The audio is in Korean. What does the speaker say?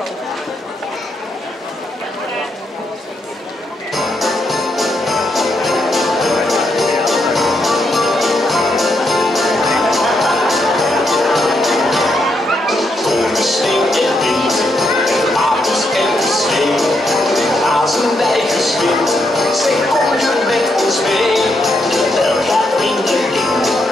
하더라고요.